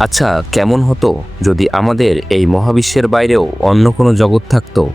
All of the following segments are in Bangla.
আচ্ছা কেমন হতো যদি আমাদের এই মহাবিশ্বের বাইরেও অন্য কোনো জগৎ থাকতো?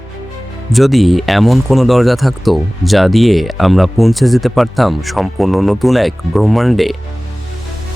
যদি এমন কোনো দরজা থাকতো যা দিয়ে আমরা পৌঁছে যেতে পারতাম সম্পূর্ণ নতুন এক ব্রহ্মাণ্ডে?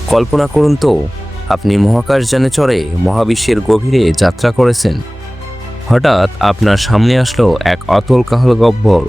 কল্পনা করুন তো, আপনি মহাকাশযানে চড়ে মহাবিশ্বের গভীরে যাত্রা করেছেন। হঠাৎ আপনার সামনে আসলো এক অতল কাহল গব্বর,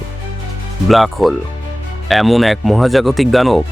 ব্ল্যাক হোল। এমন এক মহাজাগতিক দানব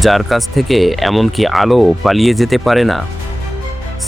যার কাছ থেকে এমনকি আলো পালিয়ে যেতে পারে না।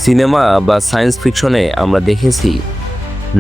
সিনেমা বা সায়েন্স ফিকশনে আমরা দেখেছি,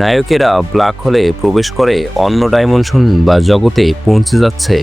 নায়কেরা ব্ল্যাক হোলে প্রবেশ করে অন্য ডাইমেনশন বা জগতে পৌঁছে যাচ্ছে।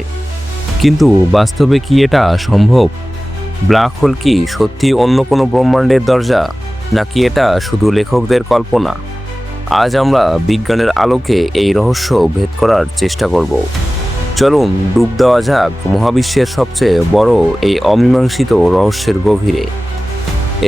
কিন্তু বাস্তবে কি এটা সম্ভব? ব্ল্যাক হোল কি সত্যি অন্য কোনো ব্রহ্মাণ্ডের দরজা, নাকি এটা শুধু লেখকদের কল্পনা? আজ আমরা বিজ্ঞানের আলোকে এই রহস্য ভেদ করার চেষ্টা করব। চলুন ডুব দেওয়া যাক মহাবিশ্বের সবচেয়ে বড় এই অমীমাংসিত রহস্যের গভীরে।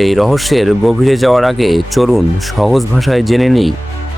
এই রহস্যের গভীরে যাওয়ার আগে চলুন সহজ ভাষায় জেনে নিই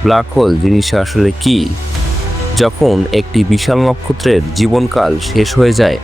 ব্ল্যাক হোল জিনিসটা আসলে কি। যখন একটি বিশাল নক্ষত্রের জীবনকাল শেষ হয়ে যায়,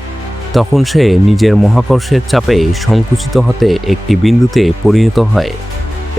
তখন সে নিজের মহাকর্ষের চাপে সংকুচিত হতে একটি বিন্দুতে পরিণত হয়।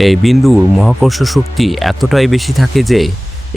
এই বিন্দুর মহাকর্ষ শক্তি এতটাই বেশি থাকে যে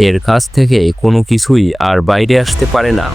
এর কাছ থেকে কোনো কিছুই আর বাইরে আসতে পারে না।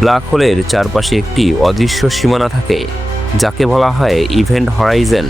ব্ল্যাক হোলের চারপাশে একটি অদৃশ্য সীমানা থাকে, যাকে বলা হয় ইভেন্ট হরাইজেন।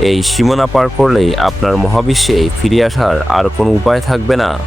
এই সীমানা পার করলে আপনার মহাবিশ্বে ফিরে আসার আর কোনো উপায় থাকবে না।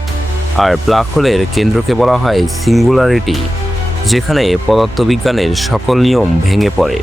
আর ব্ল্যাক হোলের কেন্দ্রকে বলা হয় সিঙ্গুলারিটি, যেখানে পদার্থবিজ্ঞানের সকল নিয়ম ভেঙে পড়ে।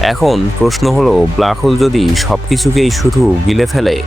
এখন প্রশ্ন হলো ব্ল্যাক হোল যদি সব কিছুকেই শুধু গিলে ফেলে,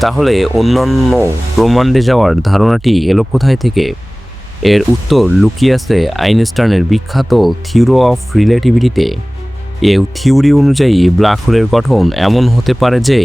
তাহলে অন্যান্য ব্রহ্মাণ্ডে যাওয়ার ধারণাটি এলো কোথায় থেকে? এর উত্তর লুকিয়ে আছে আইনস্টাইনের বিখ্যাত থিওরি অফ রিলেটিভিটিতে। এই থিওরি অনুযায়ী ব্ল্যাক হোলের গঠন এমন হতে পারে যে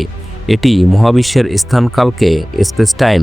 এটি মহাবিশ্বের স্থানকালকে স্পেস টাইম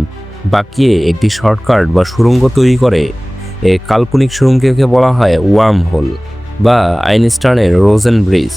বাকিয়ে একটি শর্টকাট বা সুড়ঙ্গ তৈরি করে। এ কাল্পনিক সুড়ঙ্গকে বলা হয় ওয়ার্ম হোল বা আইনস্টাইনের রোজেন ব্রিজ।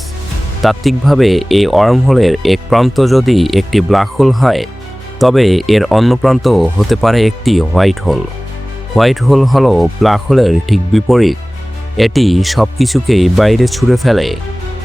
তাত্ত্বিকভাবে এই ওয়ার্ম হোলের এক প্রান্ত যদি একটি ব্ল্যাক হোল হয়, তবে এর অন্য প্রান্ত হতে পারে একটি হোয়াইট হোল। হোয়াইট হোল হলো ব্ল্যাক হোলের ঠিক বিপরীত। এটি সব কিছুকেই বাইরে ছুঁড়ে ফেলে।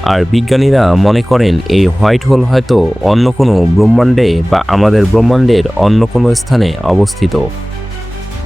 আর বিজ্ঞানীরা মনে করেন এই হোয়াইট হোল হয়তো অন্য কোনো ব্রহ্মাণ্ডে বা আমাদের ব্রহ্মাণ্ডের অন্য কোনো স্থানে অবস্থিত।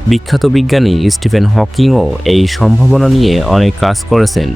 বিখ্যাত বিজ্ঞানী স্টিফেন হকিংও এই সম্ভাবনা নিয়ে অনেক কাজ করেছেন।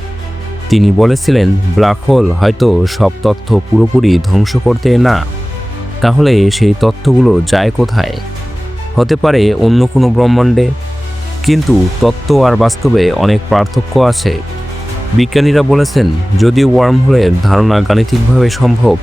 তিনি বলেছিলেন, ব্ল্যাক হোল হয়তো সব তথ্য পুরোপুরি ধ্বংস করতে না, তাহলে সেই তথ্যগুলো যায় কোথায়? হতে পারে অন্য কোনো ব্রহ্মাণ্ডে। কিন্তু তত্ত্ব আর বাস্তবে অনেক পার্থক্য আছে। বিজ্ঞানীরা বলেছেন, যদিও ওয়ার্মহোলের ধারণা গাণিতিকভাবে সম্ভব,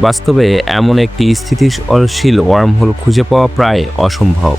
বাস্তবে এমন একটি স্থিতিশীল ওয়ার্মহোল খুঁজে পাওয়া প্রায় অসম্ভব।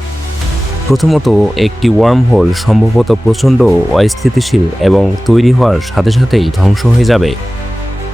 প্রথমত, একটি ওয়ার্মহোল সম্ভবত প্রচণ্ড অস্থিতিশীল এবং তৈরি হওয়ার সাথে সাথেই ধ্বংস হয়ে যাবে।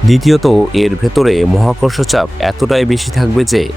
দ্বিতীয়ত, এর ভেতরে মহাকর্ষ চাপ এতটাই বেশি থাকবে যে,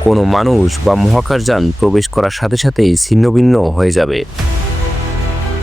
কোনো মানুষ বা মহাকাশযান প্রবেশ করার সাথে সাথেই ছিন্নভিন্ন হয়ে যাবে।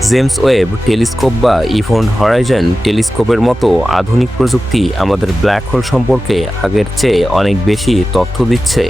জেমস ওয়েব টেলিস্কোপ বা ইভন্ট হরাইজন টেলিস্কোপের মতো আধুনিক প্রযুক্তি আমাদের ব্ল্যাক হোল সম্পর্কে আগের চেয়ে অনেক বেশি তথ্য দিচ্ছে।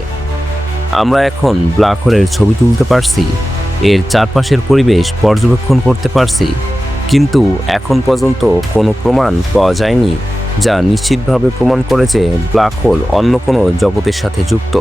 আমরা এখন ব্ল্যাক হোলের ছবি তুলতে পারছি, এর চারপাশের পরিবেশ পর্যবেক্ষণ করতে পারছি, কিন্তু এখন পর্যন্ত কোনো প্রমাণ পাওয়া যায়নি, যা নিশ্চিতভাবে প্রমাণ করে যে ব্ল্যাক হোল অন্য কোনো জগতের সাথে যুক্ত।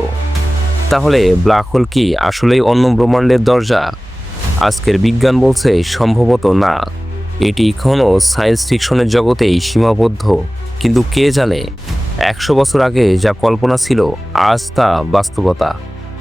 তাহলে ব্ল্যাক হোল কি আসলেই অন্য ব্রহ্মাণ্ডের দরজা? আজকের বিজ্ঞান বলছে সম্ভবত না। এটি এখনও সায়েন্স ফিকশনের জগতেই সীমাবদ্ধ। কিন্তু কে জানে, একশো বছর আগে যা কল্পনা ছিল, আজ তা বাস্তবতা।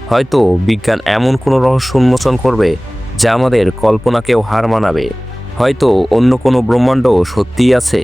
হয়তো বিজ্ঞান এমন কোনো রহস্য উন্মোচন করবে, যা আমাদের কল্পনাকেও হার মানাবে। হয়তো অন্য কোনো ব্রহ্মাণ্ড সত্যিই আছে,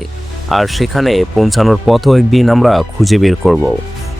আর সেখানে পৌঁছানোর পথও একদিন আমরা খুঁজে বের করব।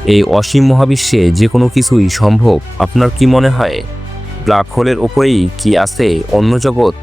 এই অসীম মহাবিশ্বে যে কোনো কিছুই সম্ভব, আপনার কি মনে হয়? ব্ল্যাক হোলের ওপরেই কি আছে অন্য জগৎ?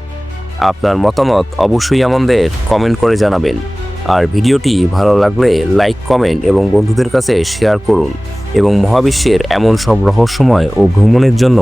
আপনার মতামত অবশ্যই আমাদের কমেন্ট করে জানাবেন। আর ভিডিওটি ভালো লাগলে লাইক, কমেন্ট এবং বন্ধুদের কাছে শেয়ার করুন এবং মহাবিশ্বের এমন সব রহস্যময় ও ভ্রমণের জন্য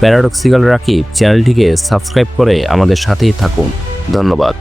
প্যারাডক্সিক্যাল রাকিব চ্যানেলটিকে সাবস্ক্রাইব করে আমাদের সাথেই থাকুন। ধন্যবাদ।